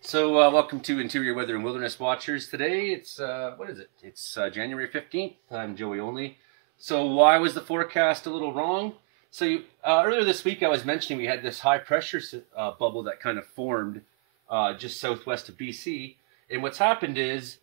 So, uh, welcome to Interior Weather and Wilderness Watchers. Today, it's, uh, what is it? It's uh, January 15th. I'm Joey Only. So, why was the forecast a little wrong? So, you, uh, earlier this week, I was mentioning we had this high pressure uh, bubble that kind of formed uh, just southwest of BC. And what's happened is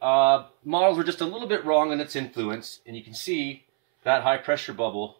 models were just a little bit wrong in its influence. And you can see that high pressure bubble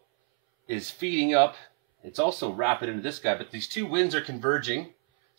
is feeding up. It's also rapid into this guy, but these two winds are converging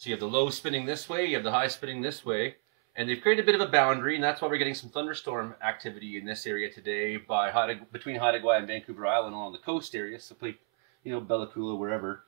so you have the low spinning this way, you have the high spinning this way, and they've created a bit of a boundary, and that's why we're getting some thunderstorm activity in this area today by between Haida Gwaii and Vancouver Island along the coast area, so play, you know, Bella Coola, wherever.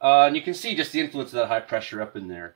Uh, and you can see just the influence of that high pressure up in there.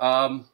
Um,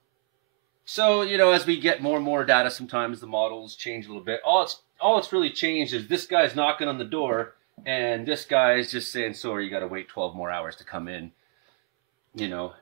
so, you know, as we get more and more data, sometimes the models change a little bit. All it's, all it's really changed is this guy's knocking on the door, and this guy is just saying, sorry, you got to wait 12 more hours to come in. You know,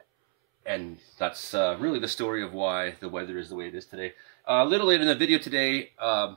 and that's uh, really the story of why the weather is the way it is today. Uh, a little later in the video today, um,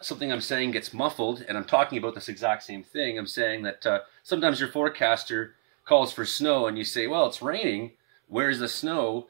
something I'm saying gets muffled, and I'm talking about this exact same thing. I'm saying that uh, sometimes your forecaster calls for snow, and you say, well, it's raining. Where's the snow?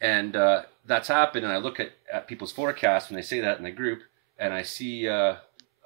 And uh, that's happened, and I look at, at people's forecasts when they say that in the group, and I see uh,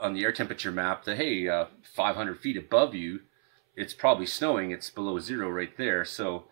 on the air temperature map that, hey, uh, 500 feet above you, it's probably snowing. It's below zero right there. So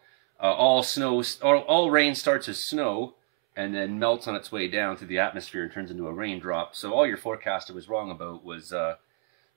uh, all snow, all, all rain starts as snow and then melts on its way down through the atmosphere and turns into a raindrop. So all your forecaster was wrong about was uh,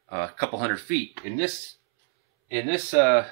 a couple hundred feet. In this, in this uh,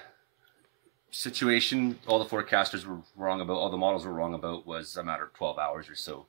situation, all the forecasters were wrong about, all the models were wrong about was a matter of 12 hours or so.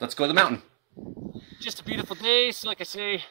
Let's go to the mountain. Just a beautiful day. So like I say,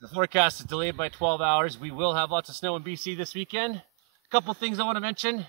the forecast is delayed by 12 hours. We will have lots of snow in BC this weekend couple things I want to mention.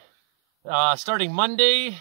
Uh, starting Monday,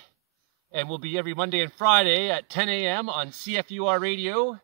and will be every Monday and Friday at 10 a.m. on CFUR radio.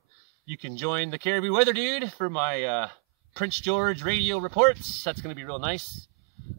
You can join the Cariboo Weather Dude for my uh, Prince George radio reports. That's going to be real nice.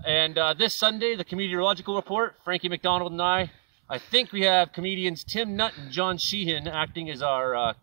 And uh, this Sunday, the Meteorological Report, Frankie MacDonald and I, I think we have comedians Tim Nutt and John Sheehan acting as our uh,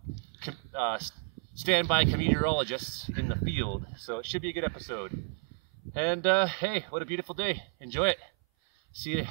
uh, standby meteorologists in the field. So it should be a good episode. And uh, hey, what a beautiful day. Enjoy it. See you.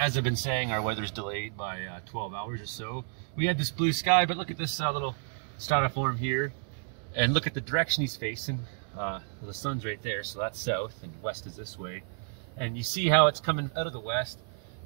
As I've been saying, our weather's delayed by uh, 12 hours or so. We had this blue sky, but look at this uh, little stratiform here. And look at the direction he's facing. Uh, the sun's right there, so that's south, and west is this way. And you see how it's coming out of the west.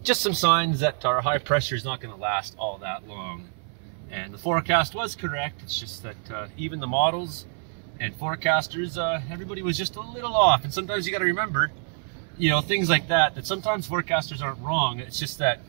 Just some signs that our high pressure is not going to last all that long. And the forecast was correct. It's just that uh, even the models and forecasters, uh, everybody was just a little off. And sometimes you got to remember, you know, things like that, that sometimes forecasters aren't wrong. It's just that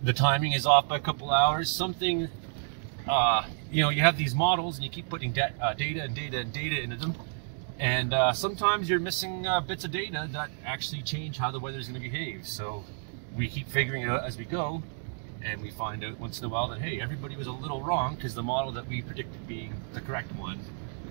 the timing is off by a couple hours. Something, uh, you know, you have these models and you keep putting uh, data and data and data into them. And uh, sometimes you're missing uh, bits of data that actually change how the weather is going to behave. So we keep figuring it out as we go. And we find out once in a while that, hey, everybody was a little wrong because the model that we predicted being the correct one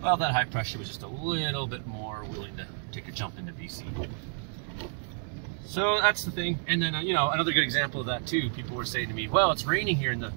well, that high pressure was just a little bit more willing to take a jump into BC. So that's the thing. And then, uh, you know, another good example of that too, people were saying to me, well, it's raining here and the,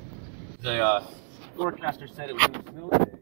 the uh, forecaster said it was going to snow today.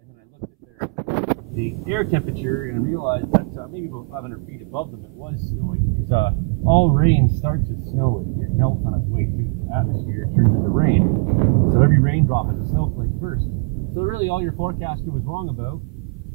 And then I looked at their, the air temperature and realized that uh, maybe about 500 feet above them it was snowing. Because uh, all rain starts as snow. It, it melts on its way through the atmosphere, it turns into rain. So every raindrop is a snowflake first. So really all your forecaster was wrong about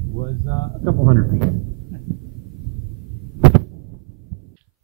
was uh, a couple hundred feet.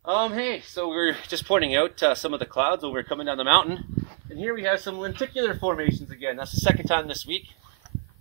Um, hey, so we're just pointing out uh, some of the clouds over coming down the mountain. And here we have some lenticular formations again. That's the second time this week.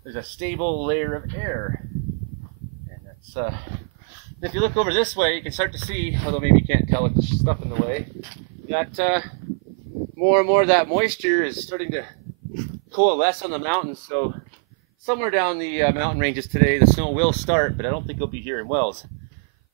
There's a stable layer of air. And that's, uh, if you look over this way, you can start to see, although maybe you can't tell with stuff in the way, that uh, more and more of that moisture is starting to coalesce on the mountains. So somewhere down the uh, mountain ranges today, the snow will start, but I don't think it'll be here in Wells.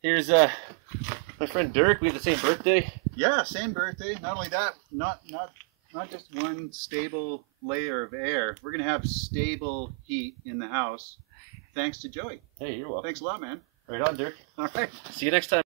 Here's uh, my friend Dirk. We have the same birthday. Yeah, same birthday. Not only that, not not not just one stable layer of air. We're gonna have stable heat in the house, thanks to Joey. Hey, you're welcome. Thanks a lot, man. Right on, Dirk. All right. See you next time.